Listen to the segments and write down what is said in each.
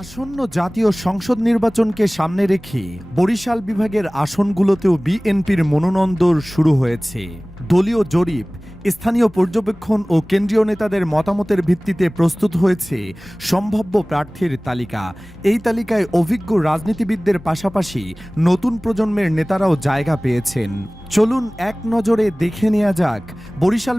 আসন্ন জাতীয় সংসদ নির্বাচনকে সামনে রেখে বরিশাল বিভাগের আসনগুলোতেও বিএনপির মনোনন্দর শুরু হয়েছে। দলীয় জরিপ স্থানীয় পর্যবেক্ষণ ও কেন্দ্রীয় নেতাদের মতামতের ভিত্তিতে প্রস্তুত হয়েছে সম্ভাব্য প্রার্থীর তালিকা। এই তালিকায় অভিজ্ঞ রাজনীতিবিদদের পাশাপাশি নতুন প্রজন্মের নেতারাও জায়গা পেয়েছেন। চলুন এক নজরে দেখে নেওয়া যাক, বরিশাল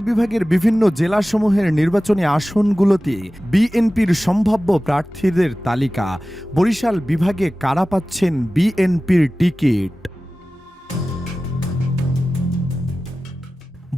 বিভাগের বিভিন্ন জেলাসমূহের নির্বাচনী আসনগুলোতে বিএনপির সম্ভাব্য প্রার্থীদের তালিকা। বরিশাল বিভাগে কারা পাচ্ছেন বিএনপির টিকিট?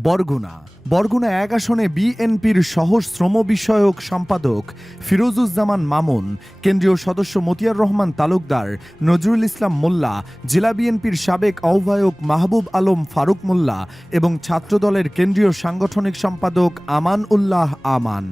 বরগুনা বরগুনা এক আসনে বিএনপির সহ শ্রম বিষয়ক সম্পাদক ফিরোজুজ্জামান মামুন, কেন্দ্রীয় সদস্য মতিয়ার রহমান তালুকদার, নজরুল ইসলাম মোল্লা, জেলা বিএনপির সাবেক আহ্বায়ক মাহবুব আলম ফারুক মোল্লা এবং ছাত্রদলের কেন্দ্রীয় সাংগঠনিক সম্পাদক আমান উল্লাহ আমান।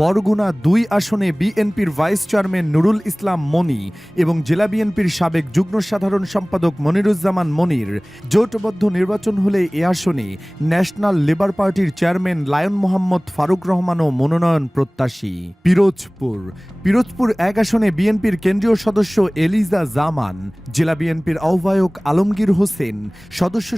বরগুনা দুই আসনে বিএনপির ভাইস চেয়ারম্যান নুরুল ইসলাম মনি এবং জেলা বিএনপির সাবেক যুগ্ম সাধারণ সম্পাদক মনিরুজ্জামান মনির। জোটবদ্ধ নির্বাচন হলে এ আসনে ন্যাশনাল লেবার পার্টির চেয়ারম্যান লায়ন মোহাম্মদ ফারুক রহমানও মনোনয়ন প্রত্যাশী। পিরোজপুর। পিরোজপুর এক আসনে বিএনপির কেন্দ্রীয় সদস্য এলিজা জামান, জেলা বিএনপির আহ্বায়ক আলমগীর হোসেন, সদস্য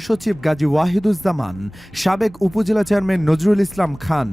সচিব গাজী ওয়াহিদুজ্জামান, সাবেক উপজেলা চেয়ারম্যান নজরুল ইসলাম খান,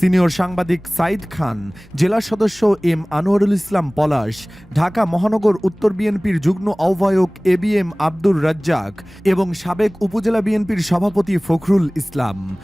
সিনিয়র সাংবাদিক সাইদ খান, জেলা সদস্য এম আনোয়ারুল ইসলাম পলাশ, ঢাকা মহানগর উত্তর বিএনপির যুগ্ম আহ্বায়ক A B M Abdur Razzak এবং সাবেক উপজেলা বিএনপির সভাপতি ফখরুল ইসলাম।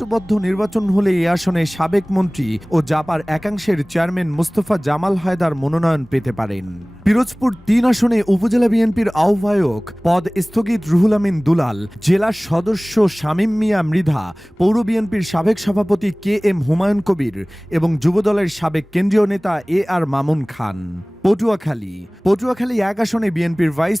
জোটবদ্ধ নির্বাচন হলে এই আসনে সাবেক মন্ত্রী ও জাপার একাংশের চেয়ারম্যান মুস্তফা জামাল হায়দার মনোনয়ন পেতে পারেন। পিরোজপুর তিন আসনে উপজেলা বিএনপির আহ্বায়ক পদ স্থগিত রুহুল আমিন দুলাল, জেলা সদস্য শামীম মিয়া মৃধা, পৌর বিএনপির সাবেক সভাপতি কে এম হুমায়ুন কবির এবং যুবদলের সাবেক কেন্দ্রীয় নেতা এ আর মামুন খান। পটুয়াখালী। পটুয়াখালী এক আসনে বিএনপির ভাইস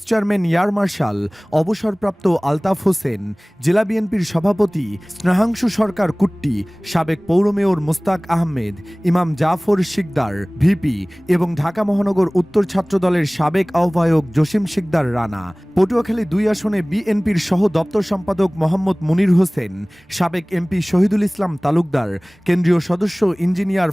চেয়ারম্যান ইয়ার মার্শাল, অবসরপ্রাপ্ত আলতাফ হোসেন, জেলা বিএনপির সভাপতি স্নেহাংশু সরকার কুট্টি, সাবেক পৌর মেয়র মুস্তাক আহমেদ, ইমাম জাফর শিকদার, ভিপি এবং ঢাকা মহানগর উত্তর ছাত্র দলের সাবেক আহ্বায়ক জসিম শিকদার রানা। পটুয়াখালী দুই আসনে বিএনপির সহ দপ্তর সম্পাদক মোহাম্মদ মুনির হোসেন, সাবেক এমপি শহীদুল ইসলাম তালুকদার, কেন্দ্রীয় সদস্য ইঞ্জিনিয়ার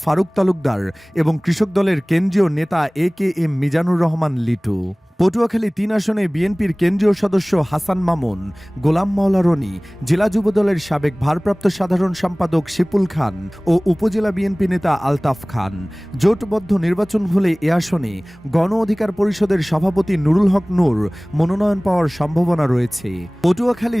ফারুক তালুকদার এবং কৃষক দলের কেন্দ্রীয় নেতা A K M Mizanur Rahman, Litu. Patuakhali তিন আসনে বিএনপির কেন্দ্রীয় সদস্য হাসান মামুন, গোলাম মাওলা রনি, জেলা যুবদলের সাবেক ভারপ্রাপ্ত সাধারণ সম্পাদক শিপুল খান ও উপজেলা বিএনপি নেতা আলতাফ খান। জোটবদ্ধ নির্বাচন হলে এ আসনে গণ অধিকার পরিষদের সভাপতি নুরুল হক নূর মনোনয়ন পাওয়ার সম্ভাবনা রয়েছে। পটুয়াখালী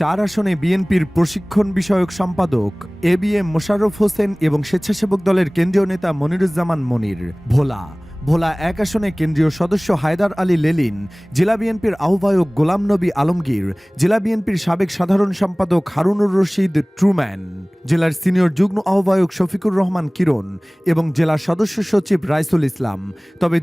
চার আসনে বিএনপির প্রশিক্ষণ বিষয়ক সম্পাদক A B M Mosharraf Hossain এবং স্বেচ্ছাসেবক দলের কেন্দ্রীয় নেতা মনিরুজ্জামান মনির। ভোলা ভোলা এক আসনে কেন্দ্রীয় সদস্য হায়দার আলী লেলিন, জেলা বিএনপির আহ্বায়ক গোলাম নবী আলমগীর, জেলা বিএনপির সাবেক সাধারণ সম্পাদক হারুনুর রশিদ ট্রুম্যান, জেলার সিনিয়র যুগ্ম আহ্বায়ক শফিকুর রহমান কিরণ এবং জেলা সদস্য সচিব রাইসুল ইসলাম। তবে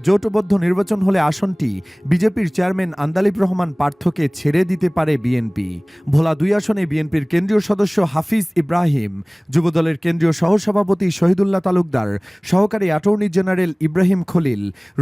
জোটবদ্ধ নির্বাচন হলে আসনটি বিজেপির চেয়ারম্যান আন্দালিব রহমান পার্থকে ছেড়ে দিতে পারে বিএনপি। ভোলা দুই আসনে বিএনপির কেন্দ্রীয় সদস্য হাফিজ ইব্রাহিম, যুবদলের কেন্দ্রীয় সহসভাপতি শহীদুল্লাহ তালুকদার, সহকারী অ্যাটর্নি জেনারেল ইব্রাহিম খলিল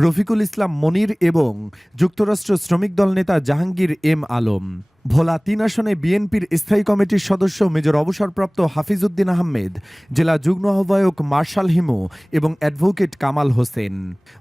রফিকুল ইসলাম মনির এবং যুক্তরাষ্ট্র শ্রমিক দল নেতা জাহাঙ্গীর এম আলম। ভোলা তিন আসনে বিএনপির স্থায়ী কমিটির সদস্য মেজর অবসরপ্রাপ্ত হাফিজউদ্দিন আহমেদ, জেলা যুগ্ম আহ্বায়ক মার্শাল হিমু এবং অ্যাডভোকেট কামাল হোসেন।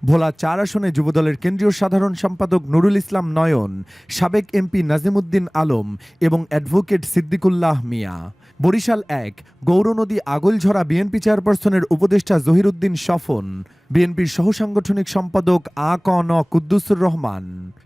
ভোলা চার আসনে যুবদলের কেন্দ্রীয় সাধারণ সম্পাদক নুরুল ইসলাম নয়ন, সাবেক এমপি নাজিমুদ্দিন আলম এবং অ্যাডভোকেট সিদ্দিকুল্লাহ মিয়া। বরিশাল এক, গৌরনদী আগলঝরা বিএনপি চেয়ারপারসনের উপদেষ্টা জহিরুদ্দিন সফন। বিএনপির সহসাংগঠনিক সম্পাদক আ ক ন কুদ্দুসুর রহমান,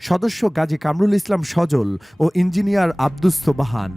সদস্য গাজী কামরুল ইসলাম সজল ও ইঞ্জিনিয়ার আব্দুস সোবাহান।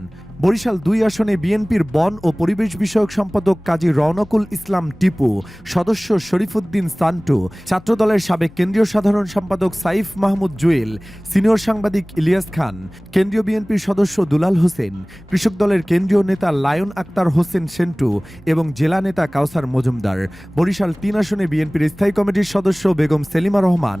বরিশাল দুই আসনে বিএনপির বন ও পরিবেশ বিষয়ক সম্পাদক কাজী রওনকুল ইসলাম টিপু, সদস্য শরীফুদ্দিন সান্টু, ছাত্রদলের সাবেক কেন্দ্রীয় সাধারণ সম্পাদক সাইফ মাহমুদ জুয়েল, সিনিয়র সাংবাদিক ইলিয়াস খান, কেন্দ্রীয় বিএনপির সদস্য দুলাল হোসেন, কৃষক দলের কেন্দ্রীয় নেতা লায়ন আক্তার হোসেন সেন্টু এবং জেলা নেতা কাউসার মজুমদার। বরিশাল তিন আসনে বিএনপির স্থায়ী কমিটির সদস্য Begum Selima Rahman,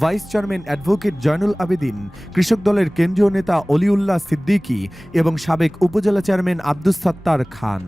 vice chairman advocate Zainul Abedin, কৃষক দলের কেন্দ্রীয় নেতা অলিউল্লাহ সিদ্দিকী এবং সাবেক উপজেলা চেয়ারম্যান আব্দুস সাত্তার খান।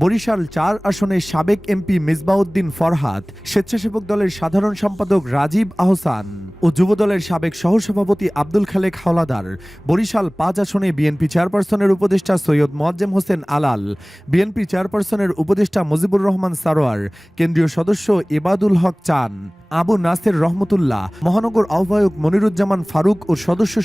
বরিশাল চার আসনে সাবেক এমপি মেজবাউদ্দিন ফরহাদ, স্বেচ্ছাসেবক দলের সাধারণ সম্পাদক রাজীব আহসান ও যুবদলের সাবেক সহসভাপতি আব্দুল খালেক হাওলাদার। বরিশাল পাঁচ আসনে বিএনপি চেয়ারপারসনের উপদেষ্টা সৈয়দ মোয়াজ্জেম হোসেন আলাল, বিএনপি চেয়ারপারসনের উপদেষ্টা মুজিবুর রহমান সারোয়ার, কেন্দ্রীয় সদস্য এবাদুল হক চান, আবু নাসের রহমতুল্লাহ, মহানগর আহ্বায়ক মনিরুজ্জামান ফারুক ও সদস্য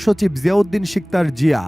সচিব জিয়াউদ্দিন শিকদার জিয়া।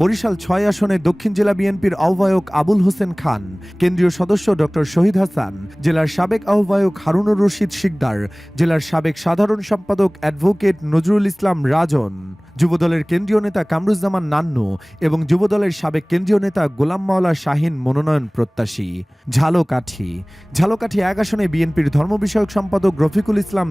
বরিশাল ছয় আসনে দক্ষিণ জেলা বিএনপির আহ্বায়ক আবুল হোসেন খান কেন্দ্রীয় সদস্য ডক্টর শহীদ হাসান, জেলার সাবেক আহ্বায়ক হারুনুর রশিদ শিকদার, জেলার সাবেক সাধারণ সম্পাদক অ্যাডভোকেট নজরুল ইসলাম রাজন, যুবদলের কেন্দ্রীয় নেতা কামরুজ্জামান নান্নু এবং যুবদলের সাবেক কেন্দ্রীয় নেতা গোলাম মাওলা শাহিন মনোনয়ন প্রত্যাশী। ঝালকাঠি ঝালকাঠি এক আসনে বিএনপির ধর্ম বিষয়ক সম্পাদক রফিকুল ইসলাম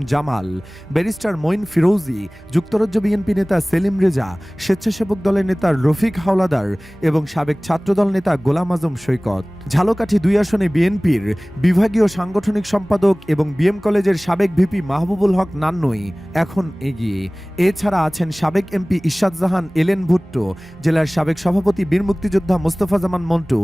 জামাল, ব্যারিস্টার মঈন ফিরোজি, যুক্তরাজ্য বিএনপি নেতা সেলিম রেজা, স্বেচ্ছাসেবক দলের নেতা রফিক হাওলাদার এবং সাবেক ছাত্রদল নেতা গোলাম আজম সৈকত। ঝালকাঠি দুই আসনে বিএনপির বিভাগীয় সাংগঠনিক সম্পাদক এবং বিএম কলেজের সাবেক ভিপি মাহবুবুল হক নান্নই এখন এগিয়ে। এছাড়া আছেন সাবেক এমপি ইশাদ জাহান, এলেন ভুট্টো, জেলার সাবেক সভাপতি বীর মুক্তিযোদ্ধা মোস্তফা জামান মন্টু,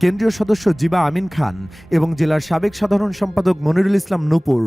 কেন্দ্রীয় সদস্য জিবা আমিন খান এবং জেলার সাবেক সাধারণ সম্পাদক মনিরুল ইসলাম নূপুর।